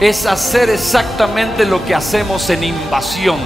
es hacer exactamente lo que hacemos en invasión.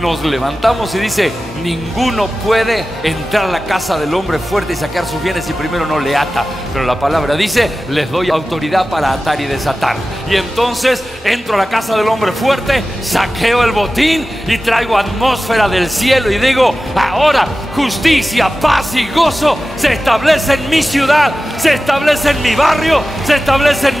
Nos levantamos y dice, ninguno puede entrar a la casa del hombre fuerte y sacar sus bienes si primero no le ata. Pero la palabra dice, les doy autoridad para atar y desatar. Y entonces entro a la casa del hombre fuerte, saqueo el botín y traigo atmósfera del cielo y digo, ahora justicia, paz y gozo se establece en mi ciudad, se establece en mi barrio, se establece en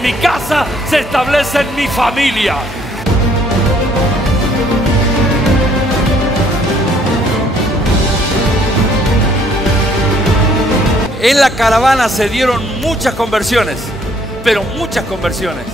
mi casa, se establece en mi familia. En la caravana se dieron muchas conversiones, pero muchas conversiones.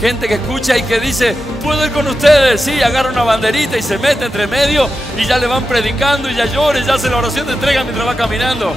Gente que escucha y que dice, puedo ir con ustedes, sí, agarra una banderita y se mete entre medio y ya le van predicando y ya llora, y ya hace la oración de entrega mientras va caminando.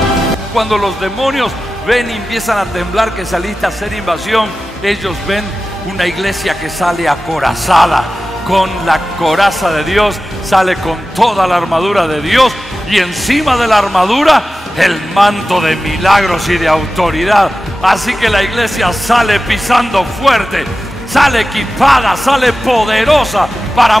Cuando los demonios ven y empiezan a temblar que saliste a hacer invasión, ellos ven una iglesia que sale acorazada con la coraza de Dios, sale con toda la armadura de Dios y encima de la armadura el manto de milagros y de autoridad. Así que la iglesia sale pisando fuerte, sale equipada, sale poderosa para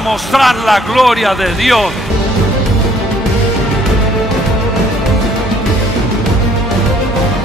mostrar la gloria de Dios.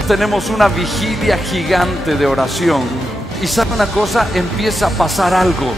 Tenemos una vigilia gigante de oración y sabe una cosa, empieza a pasar algo.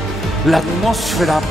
La atmósfera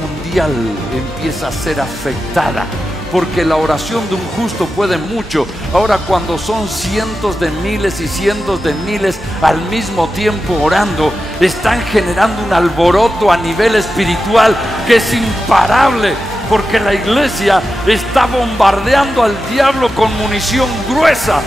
mundial empieza a ser afectada. Porque la oración de un justo puede mucho. Ahora cuando son cientos de miles y cientos de miles al mismo tiempo orando, están generando un alboroto a nivel espiritual que es imparable. Porque la iglesia está bombardeando al diablo con munición gruesa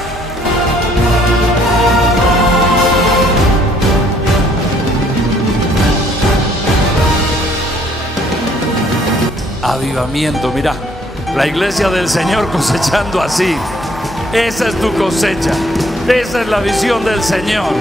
avivamiento. Mira, la iglesia del Señor cosechando así. Esa es tu cosecha. Esa es la visión del Señor.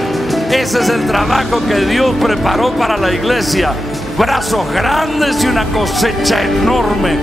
Ese es el trabajo que Dios preparó para la iglesia. Brazos grandes y una cosecha enorme.